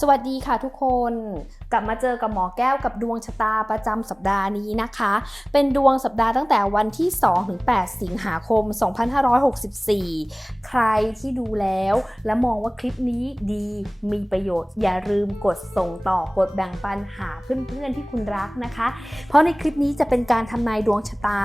สวัสดีค่ะทุกคน กลับมาเจอกับหมอแก้วกับดวงชะตาประจำสัปดาห์นี้นะคะ เป็นดวงสัปดาห์ตั้งแต่วันที่2ถึง8สิงหาคม 2564 ใครที่ดูแล้วและมองว่าคลิปนี้ดีมีประโยชน์ อย่าลืมกดส่งต่อกดแบ่งปันหาเพื่อนๆที่คุณรักนะคะ เพราะในคลิปนี้จะเป็นการทำนายดวงชะตา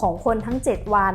ของคนทั้ง 7 วัน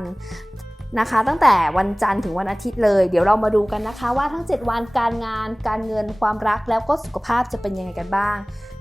นะคะ ตั้งแต่วันจันทร์ถึงวันอาทิตย์เลย เดี๋ยวเรามาดูกันนะคะ ว่าทั้ง 7 วันการงาน การเงินความรักแล้วก็สุขภาพจะเป็นยังไงกันบ้าง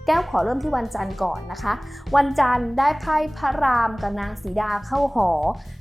แก้วขอเริ่มที่วันจันทร์ก่อนนะคะ วันจันทร์ได้ไพ่พระรามกับนางสีดาเข้าหอ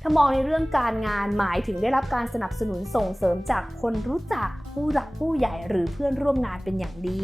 ถ้ามองในเรื่องการงานหมายถึงได้รับการสนับสนุนส่งเสริมจากคนรู้จักผู้หลักผู้ใหญ่หรือเพื่อนร่วมงานเป็นอย่างดี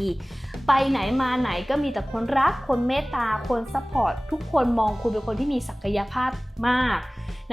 ไปไหนมาไหนก็มีแต่คนรัก คนเมตตา คนซัพพอร์ต ทุกคนมองคุณเป็นคนที่มีศักยภาพมาก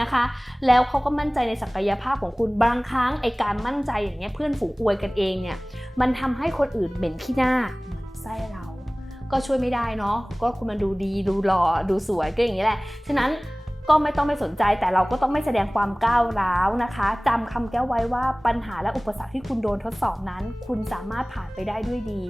นะคะ แล้วเขาก็มั่นใจในศักยภาพของคุณบางครั้งไอการมั่นใจอย่างเงี้ยเพื่อนฝูงอวยกันเองเนี่ย มันทำให้คนอื่นเหม็นขี้หน้าเหมือนไส้เรา ก็ช่วยไม่ได้เนาะก็คุณมันดูดีดูหล่อดูสวยก็อย่างนี้แหละฉะนั้นก็ไม่ต้องไม่สนใจแต่เราก็ต้องไม่แสดงความก้าวร้าวนะคะจำคำแก้วไว้ว่าปัญหาและอุปสรรคที่คุณโดนทดสอบนั้น คุณสามารถผ่านไปได้ด้วยดี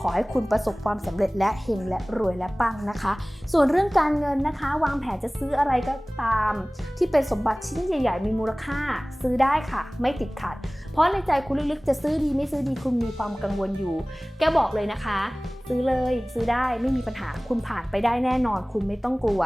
ขอให้คุณประสบความสำเร็จและเฮงและรวยและปังนะคะ ส่วนเรื่องการเงินนะคะ วางแผนจะซื้ออะไรก็ตาม ที่เป็นสมบัติชิ้นใหญ่ ๆ มีมูลค่า ซื้อได้ค่ะ ไม่ติดขัด เพราะในใจคุณลึกๆจะซื้อดีไม่ซื้อดีคุณมีความกังวลอยู่ แกบอกเลยนะคะ ซื้อเลยซื้อได้ไม่มีปัญหาคุณผ่านไปได้แน่นอน คุณไม่ต้องกลัว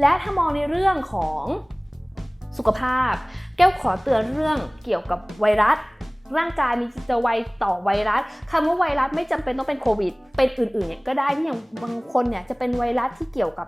และถ้ามองในเรื่องของสุขภาพ แก้วขอเตือนเรื่องเกี่ยวกับไวรัสร่างกายมีจะไวต่อไวรัสคำว่าไวรัสไม่จำเป็นต้องเป็นโควิด เป็นอื่นๆเนี่ยก็ได้ที่อย่างบางคนเนี่ยจะเป็นไวรัสที่เกี่ยวกับ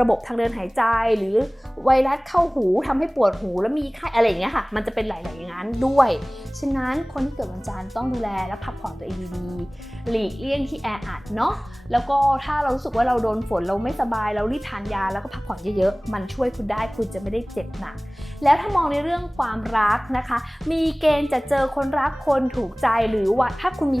ระบบทางเดินหายใจ หรือไวรัสเข้าหูทำให้ปวดหูแล้วมีไข้อะไรอย่างเงี้ยค่ะ มันจะเป็นหลาย ๆ อย่างนั้นด้วย ฉะนั้นคนที่เกิดวันจันทร์ต้องดูแลและพักผ่อนตัวเองดีๆ หลีกเลี่ยงที่แออัดเนาะ แล้วก็ถ้าเรารู้สึกว่าเราโดนฝนเราไม่สบายเรารีบทานยาแล้วก็พักผ่อนเยอะ ๆ มันช่วยคุณได้คุณจะไม่ได้เจ็บหนัก แล้วถ้ามองในเรื่องความรักนะคะ มีเกณฑ์จะเจอคนรักคนถูกใจหรือว่าถ้าคุณมี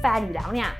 แฟนอยู่แล้วเนี่ย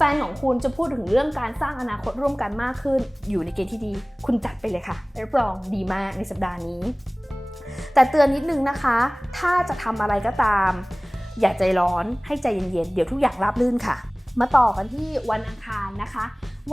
แฟนของคุณจะพูดถึงเรื่องการสร้างอนาคตร่วมกันมากขึ้น อยู่ในเกณฑ์ที่ดี คุณจัดไปเลยค่ะรับรองดีมากในสัปดาห์นี้ แต่เตือนนิดนึงนะคะ ถ้าจะทำอะไรก็ตาม อย่าใจร้อนให้ใจเย็นๆเดี๋ยวทุกอย่างราบรื่นค่ะ มาต่อกันที่วันอังคารนะคะ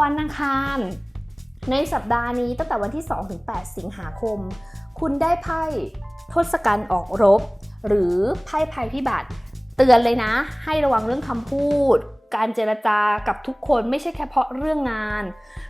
วันอังคารในสัปดาห์นี้ตั้งแต่วันที่2ถึง8สิงหาคม คุณได้ไพ่ทศกัณฐ์ออกรบ หรือไพ่ภัยพิบัติ เตือนเลยนะ ให้ระวังเรื่องคำพูด การเจรจากับทุกคนไม่ใช่แค่เพราะเรื่องงาน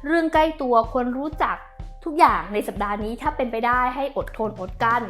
เรื่องใกล้ตัวคนรู้จักทุกอย่างในสัปดาห์นี้ถ้าเป็นไปได้ให้อดทนอดกั้น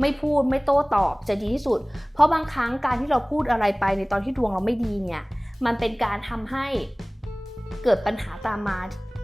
ไม่พูดไม่โต้ตอบจะดีที่สุด เพราะบางครั้งการที่เราพูดอะไรไปในตอนที่ดวงเราไม่ดีเนี่ยมันเป็นการทำให้เกิดปัญหาตามมา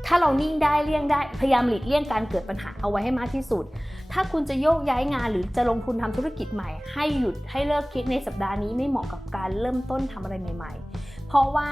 ถ้าเรานิ่งได้เลี่ยงได้พยายามหลีกเลี่ยงการเกิดปัญหาเอาไว้ให้มากที่สุด ถ้าคุณจะโยกย้ายงานหรือจะลงทุนทำธุรกิจใหม่ ให้หยุดให้เลิกคิดในสัปดาห์นี้ไม่เหมาะกับการเริ่มต้นทำอะไรใหม่ ๆ เพราะว่า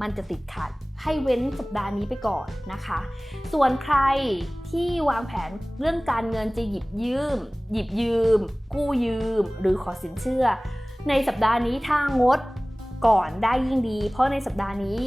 มันจะติดขัดให้เว้นสัปดาห์นี้ไปก่อนนะคะ ส่วนใครที่วางแผนเรื่องการเงินจะหยิบยืม หยิบยืม กู้ยืม หรือขอสินเชื่อ ในสัปดาห์นี้ถ้างดก่อนได้ยิ่งดี เพราะในสัปดาห์นี้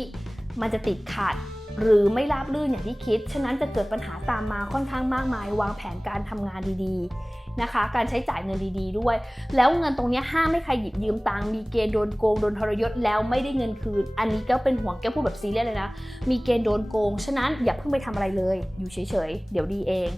มันจะติดขัดหรือไม่ราบรื่นอย่างที่คิด ฉะนั้นจะเกิดปัญหาตามมาค่อนข้างมากมายวางแผนการทำงานดีๆ นะคะ การใช้จ่ายเงินดีๆด้วย แล้วเงินตรงนี้ห้ามไม่ใครหยิบยืมตังมีเกณฑ์โดนโกงโดนทรยศแล้วไม่ได้เงินคืน อันนี้ก็เป็นห่วงแก้พูดแบบซีเรียสเลยนะ มีเกณฑ์โดนโกง ฉะนั้นอย่าเพิ่งไปทำอะไรเลย อยู่เฉยๆ เดี๋ยวดีเอง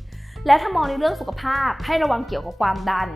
แล้วถ้ามองในเรื่องสุขภาพให้ระวังเกี่ยวกับความดัน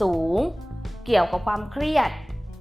สูง เกี่ยวกับความเครียด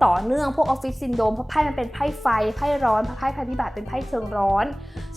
ต่อเนื่องพวกออฟฟิศซินโดมเพราะไพ่มันเป็นไพ่ไฟไพ่ร้อนไพ่ภัยพิบัติเป็นไพ่เชิงร้อน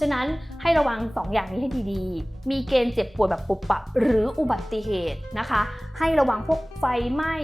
ฉะนั้นให้ระวัง 2อย่างนี้ให้ดีๆ มีเกณฑ์เจ็บป่วยแบบปุบปับหรืออุบัติเหตุนะคะ ให้ระวังพวกไฟไหม้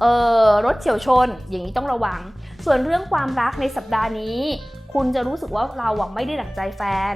เออรถเฉียวชนอย่างนี้ต้องระวัง ส่วนเรื่องความรักในสัปดาห์นี้ คุณจะรู้สึกว่าเราหวังไม่ได้ดั่งใจแฟน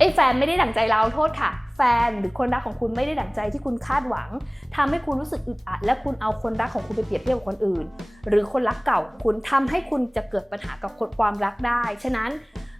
เอ้แฟนไม่ได้ดั่งใจเราโทษค่ะ แฟนหรือคนรักของคุณไม่ได้ดั่งใจที่คุณคาดหวังทำให้คุณรู้สึกอึดอัด และคุณเอาคนรักของคุณไปเปรียบเทียบกับคนอื่น หรือคนรักเก่าคุณทำให้คุณจะเกิดปัญหากับความรักได้ ฉะนั้น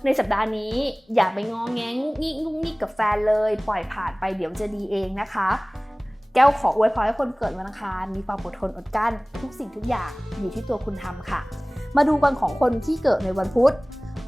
ในสัปดาห์นี้อย่าไปงองแงงุกงิกงุกงิกกับแฟนเลย ปล่อยผ่านไปเดี๋ยวจะดีเองนะคะ แก้วขออวยพรให้คนเกิดวันอังคารมีความอดทนอดกลั้น ทุกสิ่งทุกอย่างอยู่ที่ตัวคุณทำค่ะ มาดูกันของคนที่เกิดในวันพุธ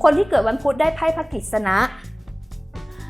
คนที่เกิดวันพุธได้ไพ่พระกฤษณะ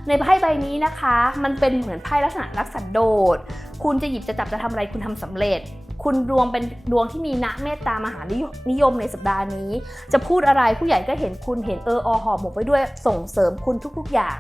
ในไพ่ใบนี้นะคะ มันเป็นเหมือนไพ่ลักษณะรักสันโดษคุณจะหยิบจะจับจะทำอะไรคุณทำสำเร็จ คุณดวงเป็นดวงที่มีนะเมตตามหานิยมนิยมในสัปดาห์นี้ จะพูดอะไรผู้ใหญ่ก็เห็นคุณเห็นเอออหอบหมกไปด้วยส่งเสริมคุณทุกๆอย่าง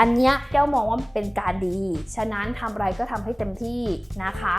อันเนี้ยแก้วมองว่าเป็นการดี ฉะนั้นทำอะไรก็ทำให้เต็มที่นะคะ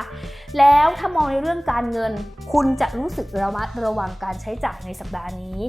แล้วถ้ามองในเรื่องการเงิน คุณจะรู้สึกระมัดระวังการใช้จ่ายในสัปดาห์นี้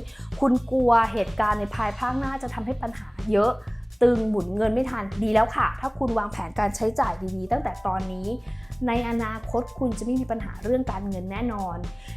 คุณกลัวเหตุการณ์ในภายภาคหน้าจะทำให้ปัญหาเยอะ ตึงหมุนเงินไม่ทันดีแล้วค่ะ ถ้าคุณวางแผนการใช้จ่ายดีๆ ตั้งแต่ตอนนี้ ในอนาคตคุณจะไม่มีปัญหาเรื่องการเงินแน่นอน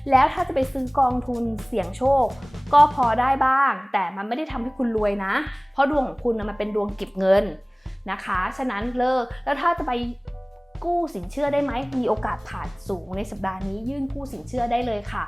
แล้วถ้าจะไปซื้อกองทุนเสี่ยงโชค ก็พอได้บ้าง แต่มันไม่ได้ทำให้คุณรวยนะ เพราะดวงของคุณนะมันเป็นดวงเก็บเงินนะคะ ฉะนั้นเลิกแล้วถ้าจะไปกู้สินเชื่อได้ไหมมีโอกาสผ่านสูงในสัปดาห์นี้ยื่นกู้สินเชื่อได้เลยค่ะ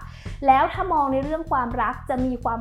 แล้วถ้ามองในเรื่องความรักจะมีความ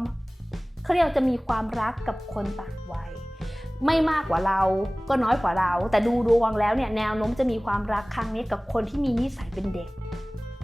เขาเรียกว่าจะมีความรักกับคนต่างวัย ไม่มากกว่าเราก็น้อยกว่าเรา แต่ดูดวงแล้วเนี่ยแนวโน้มจะมีความรักครั้งนี้กับคนที่มีนิสัยเป็นเด็ก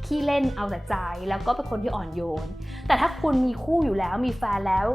ขี้เล่นเอาแต่ใจแล้วก็เป็นคนที่อ่อนโยน แต่ถ้าคุณมีคู่อยู่แล้วมีแฟนแล้ว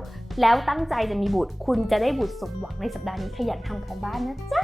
แล้วตั้งใจจะมีบุตร คุณจะได้บุตรสมหวังในสัปดาห์นี้ขยันทำการบ้านนะจ๊ะ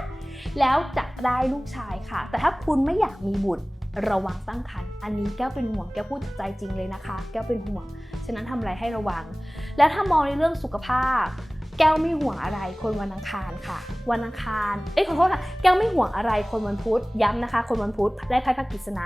แล้วจะได้ลูกชายค่ะ แต่ถ้าคุณไม่อยากมีบุตรระวังตั้งครรภ์อันนี้แก้วเป็นห่วงแก้วพูดจากใจจริงเลยนะคะ แก้วเป็นห่วง ฉะนั้นทำอะไรให้ระวัง แล้วถ้ามองในเรื่องสุขภาพ แก้วไม่ห่วงอะไรคนวันอังคารค่ะ วันอังคารเอ้ยขอโทษค่ะแก้วไม่ห่วงอะไรคนวันพุธย้ำนะคะ คนวันพุธได้ไพ่พระกฤษณะ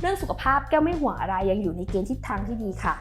เรื่องสุขภาพแก้วไม่ห่วงอะไรยังอยู่ในเกณฑ์ทิศทางที่ดีค่ะ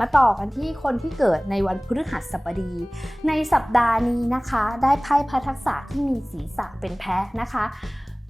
มาต่อกันที่คนที่เกิดในวันพฤหัสบดี ในสัปดาห์นี้นะคะ ได้ไพ่พระทักษะที่มีศีรษะเป็นแพะนะคะ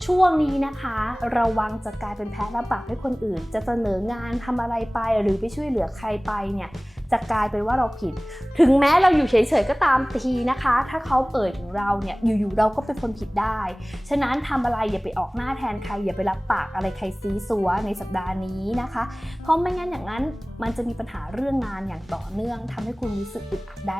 ช่วงนี้นะคะ ระวังจะกลายเป็นแพ้รับบาปให้คนอื่น จะเสนองานทำอะไรไปหรือไปช่วยเหลือใครไปเนี่ย จะกลายเป็นว่าเราผิด ถึงแม้เราอยู่เฉยๆก็ตามทีนะคะ ถ้าเขาเอ่ยถึงเราเนี่ยอยู่ๆเราก็เป็นคนผิดได้ ฉะนั้นทำอะไรอย่าไปออกหน้าแทนใคร อย่าไปรับปากอะไรใครซีซัวในสัปดาห์นี้นะคะ เพราะไม่งั้นอย่างนั้นมันจะมีปัญหาเรื่องงานอย่างต่อเนื่องทำให้คุณรู้สึกอึดอัดได้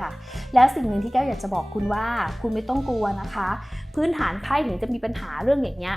ค่ะ แล้วสิ่งหนึ่งที่แก้วอยากจะบอกคุณว่า คุณไม่ต้องกลัวนะคะ พื้นฐานไพ่ถึงจะมีปัญหาเรื่องอย่างเงี้ย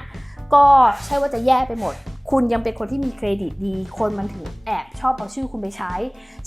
ก็ใช่ว่าจะแย่ไปหมดคุณยังเป็นคนที่มีเครดิตดี คนมันถึงแอบชอบเอาชื่อคุณไปใช้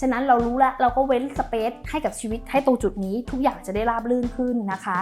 ฉะนั้นเรารู้แล้วเราก็เว้นสเปซให้กับชีวิตให้ตรงจุดนี้ทุกอย่างจะได้ราบรื่นขึ้นนะคะ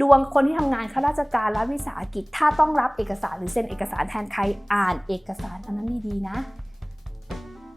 ดวงคนที่ทำงานข้าราชการรัฐวิสาหกิจ ถ้าต้องรับเอกสารหรือเซ็นเอกสารแทนใครอ่านเอกสารอันนั้นดีๆนะ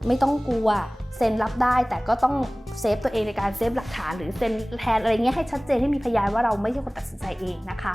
ไม่ต้องกลัวเซ็นรับได้แต่ก็ต้องเซฟตัวเองในการเซฟหลักฐานหรือเซ็นแทนอะไรเงี้ยให้ชัดเจนให้มีพยานว่าเราไม่ใช่คนตัดสินใจเองนะคะ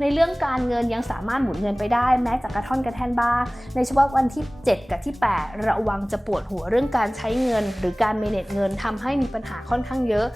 ในเรื่องการเงินยังสามารถหมุนเงินไปได้แม้จากกระท่อนกระแท่นบ้าง ในเฉพาะวันที่ 7 กับที่ 8 ระวังจะปวดหัวเรื่องการใช้เงิน หรือการเมเนจเงินทำให้มีปัญหาค่อนข้างเยอะ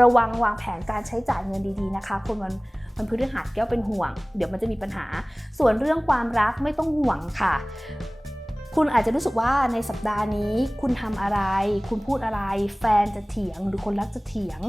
ระวังวางแผนการใช้จ่ายเงินดีๆนะคะคนวันวันพฤหัสแก้วเป็นห่วง เดี๋ยวมันจะมีปัญหา ส่วนเรื่องความรักไม่ต้องห่วงค่ะ คุณอาจจะรู้สึกว่าในสัปดาห์นี้คุณทำอะไร คุณพูดอะไร แฟนจะเถียงหรือคนรักจะเถียง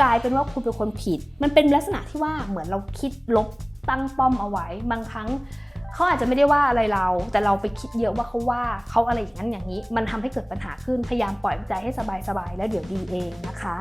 กลายเป็นว่าคุณเป็นคนผิด มันเป็นลักษณะที่ว่าเหมือนเราคิดลบตั้งป้อมเอาไว้ บางครั้ง เขาอาจจะไม่ได้ว่าอะไรเรา แต่เราไปคิดเยอะว่าเขาว่าเขาอะไรอย่างนั้นอย่างนี้ มันทำให้เกิดปัญหาขึ้นพยายามปล่อยใจให้สบายๆแล้วเดี๋ยวดีเองนะคะ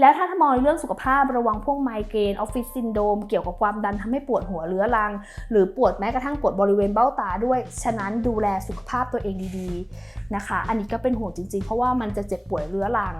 แล้วถ้าถ้ามองเรื่องสุขภาพระวังพวกไมเกรนออฟฟิศซินโดมเกี่ยวกับความดันทำให้ปวดหัวเรื้อรัง หรือปวดแม้กระทั่งปวดบริเวณเบ้าตาด้วย ฉะนั้นดูแลสุขภาพตัวเองดีๆนะคะ อันนี้ก็เป็นห่วงจริงๆ เพราะว่ามันจะเจ็บป่วยเรื้อรัง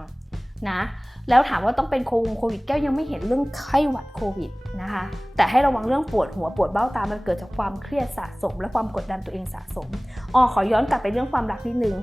นะแล้วถามว่าต้องเป็นโควิดแก้วยังไม่เห็นเรื่องไข้หวัดโควิดนะคะแต่ให้ระวังเรื่องปวดหัวปวดเบ้าตามันเกิดจากความเครียดสะสม และความกดดันตัวเองสะสมอ๋อขอย้อนกลับไปเรื่องความรักนิดนึง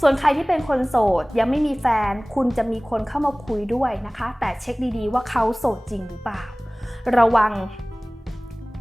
ส่วนใครที่เป็นคนโสดยังไม่มีแฟน คุณจะมีคนเข้ามาคุยด้วยนะคะ แต่เช็คดีๆว่าเขาโสดจริงหรือเปล่า ระวัง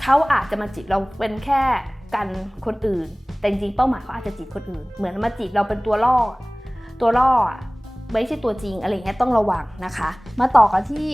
เขาอาจจะมาจีบเราเป็นแค่กันคนอื่น แต่จริงเป้าหมายเขาอาจจะจีบคนอื่น เหมือนมาจีบเราเป็นตัวล่อ ตัวล่อ ไม่ใช่ตัวจริงอะไรเงี้ยต้องระวังนะคะ มาต่อกันที่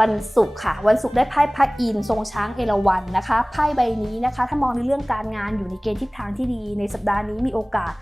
วันศุกร์ค่ะ วันศุกร์ได้ไพ่พระอินทร์ทรงช้างเอราวัณนะคะไพ่ใบนี้นะคะ ถ้ามองในเรื่องการงานอยู่ในเกณฑ์ทิศทางที่ดี ในสัปดาห์นี้มีโอกาส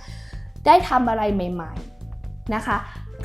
ได้ทำอะไรใหม่ ๆนะคะ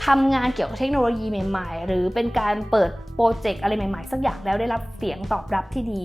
ทำงานเกี่ยวกับเทคโนโลยีใหม่ ๆ หรือเป็นการเปิดโปรเจกต์อะไรใหม่ ๆ สักอย่างแล้วได้รับเสียงตอบรับที่ดี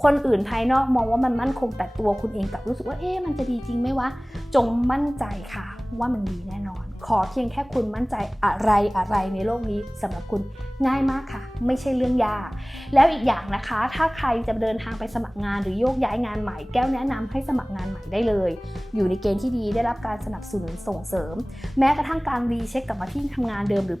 คนอื่นภายนอกมองว่ามันมั่นคงแต่ตัวคุณเองกลับรู้สึกว่าเอ๊ะมันจะดีจริงไหมวะ จงมั่นใจค่ะ ว่ามันดีแน่นอน ขอเพียงแค่คุณมั่นใจอะไรอะไรในโลกนี้สำหรับคุณง่ายมากค่ะ ไม่ใช่เรื่องยาก แล้วอีกอย่างนะคะ ถ้าใครจะเดินทางไปสมัครงานหรือโยกย้ายงานใหม่แก้วแนะนำให้สมัครงานใหม่ได้เลย อยู่ในเกณฑ์ที่ดีได้รับการสนับสนุนส่งเสริม แม้กระทั่งการรีเช็คกลับมาที่ทำงานเดิมหรือ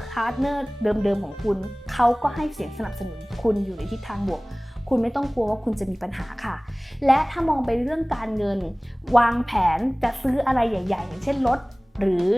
พาร์ทเนอร์เดิมๆของคุณเขาก็ให้เสียงสนับสนุนคุณอยู่ในทิศทางบวก คุณไม่ต้องกลัวว่าคุณจะมีปัญหาค่ะ และถ้ามองไปเรื่องการเงิน วางแผนจะซื้ออะไรใหญ่ ๆ อย่างเช่นรถหรือ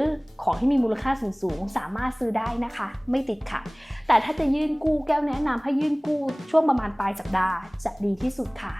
ของที่มีมูลค่าสูงๆ สามารถซื้อได้นะคะ ไม่ติดค่ะ แต่ถ้าจะยื่นกู้แก้วแนะนำให้ยื่นกู้ช่วงประมาณปลายสัปดาห์จะดีที่สุดค่ะ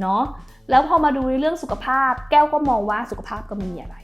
เนาะแล้วพอมาดูในเรื่องสุขภาพ แก้วก็มองว่าสุขภาพก็มีอะไร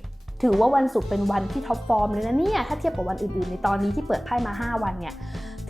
ถือว่าวันศุกร์เป็นวันที่ท็อปฟอร์มเลยนะเนี่ยถ้าเทียบกับวันอื่นๆ ในตอนนี้ที่เปิดไพ่มา 5 วันเนี่ย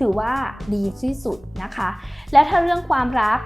ถือว่าดีที่สุดนะคะ และถ้าเรื่องความรัก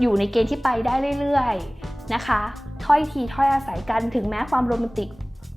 อยู่ในเกณฑ์ที่ไปได้เรื่อยๆนะคะ ถ้อยทีถ้อยอาศัยกันถึงแม้ความโรแมนติก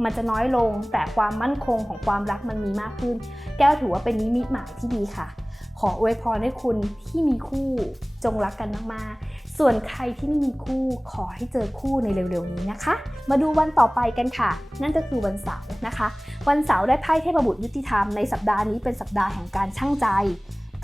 มันจะน้อยลง แต่ความมั่นคงของความรักมันมีมากขึ้น แก้วถือว่าเป็นนิมิตหมายที่ดีค่ะ ขออวยพรให้คุณที่มีคู่จงรักกันมากๆ ส่วนใครที่ไม่มีคู่ขอให้เจอคู่ในเร็วๆนี้นะคะ มาดูวันต่อไปกันค่ะ นั่นก็คือวันเสาร์นะคะ วันเสาร์ได้ไพ่เทพบุตรยุติธรรมในสัปดาห์นี้เป็นสัปดาห์แห่งการช่างใจ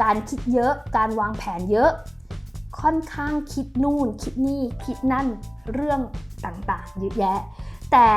การคิดเยอะ การวางแผนเยอะ ค่อนข้างคิดนู่น คิดนี่คิดนั่นเรื่องต่างๆเยอะแยะ แต่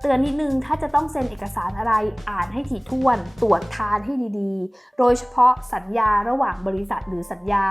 เตือนนิดนึง ถ้าจะต้องเซ็นเอกสารอะไรอ่านให้ถี่ถ้วน ตรวจทานให้ดีๆ โดยเฉพาะสัญญาระหว่างบริษัทหรือสัญญา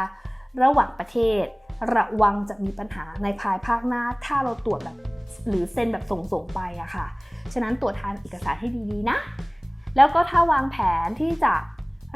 ระหว่างประเทศ ระวังจะมีปัญหาในภายภาคหน้า ถ้าเราตรวจแบบหรือเซ็นแบบส่งๆไปอะค่ะ ฉะนั้นตรวจทานเอกสารให้ดีๆนะ แล้วก็ถ้าวางแผนที่จะ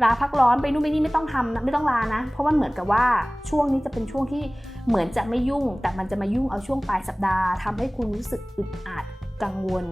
ลาพักร้อนไปนู่นไปนี่ไม่ต้องทำนะไม่ต้องลานะ เพราะมันเหมือนกับว่าช่วงนี้จะเป็นช่วงที่เหมือนจะไม่ยุ่ง แต่มันจะมายุ่งเอาช่วงปลายสัปดาห์ทำให้คุณรู้สึกอึดอัดกังวล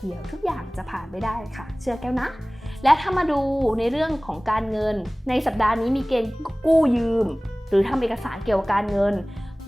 เดี๋ยวทุกอย่างจะผ่านไปได้ค่ะ เชื่อแก้วนะ และถ้ามาดูในเรื่องของการเงินในสัปดาห์นี้มีเกณฑ์กู้ยืม รือทำเอกสารเกี่ยวกับการเงิน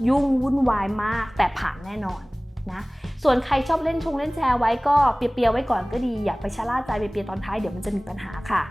ยุ่งวุ่นวายมากแต่ผ่านแน่นอนนะส่วนใครชอบเล่นชงเล่นแชร์ไว้ก็เปียๆไว้ก่อนก็ดี อย่าไปชะล่าใจไปเปียตอนท้ายเดี๋ยวมันจะมีปัญหาค่ะ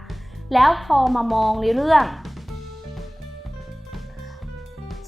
แล้วพอมามองในเรื่อง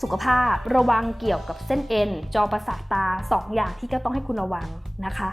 สุขภาพระวังเกี่ยวกับเส้นเอ็น จอประสาทตา 2อย่างที่ก็ต้องให้คุณระวังนะคะ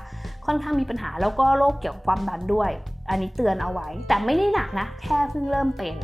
ค่อนข้างมีปัญหาแล้วก็โรคเกี่ยวกับความดันด้วย อันนี้เตือนเอาไว้ แต่ไม่ได้หนักนะ แค่เพิ่งเริ่มเป็น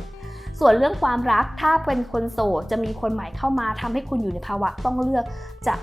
ส่วนเรื่องความรักถ้าเป็นคนโสดจะมีคนใหม่เข้ามาทำให้คุณอยู่ในภาวะต้องเลือกจะ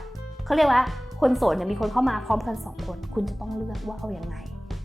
เขาเรียกว่าคนโสดเนี่ยมีคนเข้ามาพร้อมกันสองคน คุณจะต้องเลือกว่าเอาอย่างไง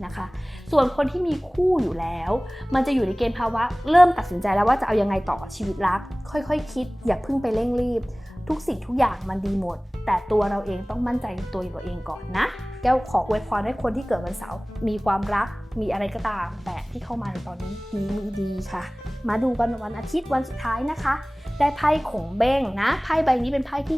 นะคะ ส่วนคนที่มีคู่อยู่แล้ว มันจะอยู่ในเกณฑ์ภาวะเริ่มตัดสินใจแล้วว่าจะเอายังไงต่อชีวิตรัก ค่อยๆคคิดอย่าเพิ่งไปเร่งรีบ ทุกสิ่งทุกอย่างมันดีหมด แต่ตัวเราเองต้องมั่นใจในตัวเราเองก่อนนะ แก้วขออวยพรให้คนที่เกิดวันเสาร์มีความรักมีอะไรก็ตาม แต่ที่เข้ามาในตอนนี้ดีมีดีค่ะ มาดูกันวันอาทิตย์วันสุดท้ายนะคะ ได้ไพ่ขงเบ้งนะไพ่ใบนี้เป็นไพ่ที่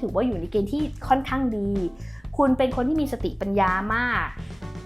ถือว่าอยู่ในเกณฑ์ที่ค่อนข้างดี คุณเป็นคนที่มีสติปัญญามาก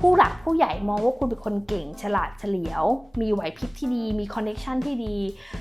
ผู้หลักผู้ใหญ่มองว่าคุณเป็นคนเก่ง ฉลาดเฉลียว มีไหวพริบที่ดี มีคอนเน็ชันที่ดี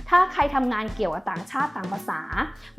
ถ้าใครทำงานเกี่ยวกับต่างชาติต่างภาษา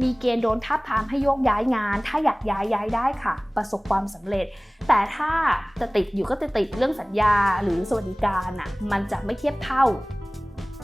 มีเกณฑ์โดนทับทามให้โยกย้ายงาน ถ้าอยากย้ายย้ายได้ค่ะ ประสบความสำเร็จ แต่ถ้าจะติดอยู่ก็จะติดเรื่องสัญญาหรือสวัสดิการอะมันจะไม่เทียบเท่า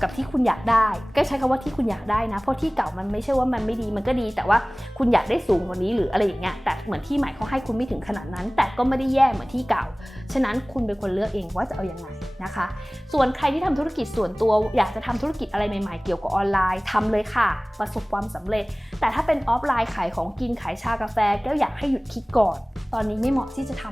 กับที่คุณอยากได้ ก็ใช้คำว่าที่คุณอยากได้นะ เพราะที่เก่ามันไม่ใช่ว่ามันไม่ดีมันก็ดี แต่ว่าคุณอยากได้สูงกว่านี้หรืออะไรอย่างเงี้ยแต่เหมือนที่ใหม่เขาให้คุณไม่ถึงขนาดนั้น แต่ก็ไม่ได้แย่เหมือนที่เก่า ฉะนั้นคุณเป็นคนเลือกเองว่าจะเอาอยัางไงนะคะ ส่วนใครที่ทำธุรกิจส่วนตัวอยากจะทำธุรกิจอะไรใหม่ๆ เกี่ยวกับออนไลน์ทำเลยค่ะ ประสบความสำเร็จ แต่ถ้าเป็นออฟไลน์ขายของกินขายชากาแฟ แก้วอยากให้หยุดคิดก่อน ตอนนี้ไม่เหมาะที่จะท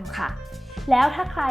ำค่ะ แล้วถ้าใคร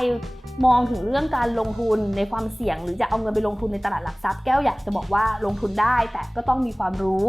มองถึงเรื่องการลงทุนในความเสี่ยง หรือจะเอาเงินไปลงทุนในตลาดหลักทรัพย์แก้วอยากจะบอกว่าลงทุนได้แต่ก็ต้องมีความรู้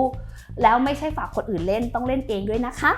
แล้วไม่ใช่ฝากคนอื่นเล่นต้องเล่นเองด้วยนะคะ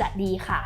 จะดีค่ะ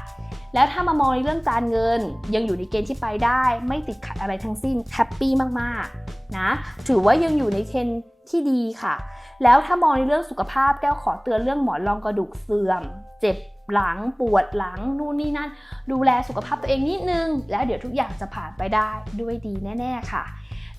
แล้วถ้ามามองในเรื่องการเงิน ยังอยู่ในเกณฑ์ที่ไปได้ ไม่ติดขัดอะไรทั้งสิ้นแฮปปี้มากๆนะถือว่ายังอยู่ในเทรนด์ที่ดีค่ะ แล้วถ้ามองในเรื่องสุขภาพแก้วขอเตือนเรื่องหมอนรองกระดูกเสื่อม เจ็บ หลังปวดหลังนู่นนี่นั่น ดูแลสุขภาพตัวเองนิดนึง แล้วเดี๋ยวทุกอย่างจะผ่านไปได้ด้วยดีแน่ ๆค่ะ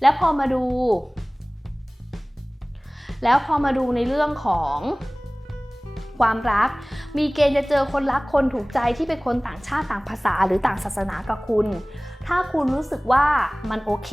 แล้วพอมาดู แล้วพอมาดูในเรื่องของความรัก มีเกณฑ์จะเจอคนรักคนถูกใจที่เป็นคนต่างชาติต่างภาษาหรือต่างศาสนากับคุณ ถ้าคุณรู้สึกว่ามันโอเค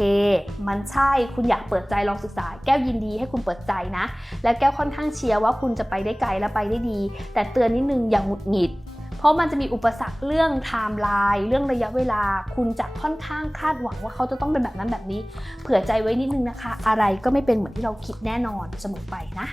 มันใช่ คุณอยากเปิดใจลองศึกษา แก้วยินดีให้คุณเปิดใจนะ และแก้วค่อนข้างเชียร์ว่าคุณจะไปได้ไกลและไปได้ดี แต่เตือนนิดนึงอย่างหงุดหงิด เพราะมันจะมีอุปสรรคเรื่องไทม์ไลน์เรื่องระยะเวลา คุณจะค่อนข้างคาดหวังว่าเขาจะต้องเป็นแบบนั้นแบบนี้ เผื่อใจไว้นิดนึงนะคะ อะไรก็ไม่เป็นเหมือนที่เราคิดแน่นอนเสมอไปนะ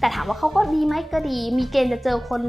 แต่ถามว่าเขาก็ดีไหมก็ดี มีเกณฑ์จะเจอคน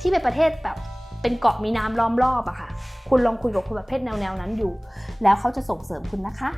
ที่เป็นประเทศแบบ เป็นเกาะมีน้ำล้อมรอบอะค่ะ คุณลองคุยกับคนประเภทแนวแนวๆนั้นอยู่ แล้วเขาจะส่งเสริมคุณนะคะ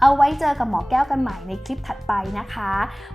เอาไว้เจอกับหมอแก้วกันใหม่ในคลิปถัดไปนะคะ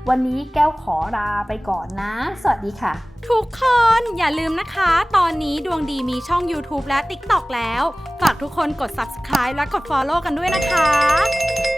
วันนี้แก้วขอลาไปก่อนนะ สวัสดีค่ะ ทุกคนอย่าลืมนะคะ ตอนนี้ดวงดีมีช่อง YouTube และ TikTok แล้ว ฝากทุกคนกด subscribe และกด follow กันด้วยนะคะ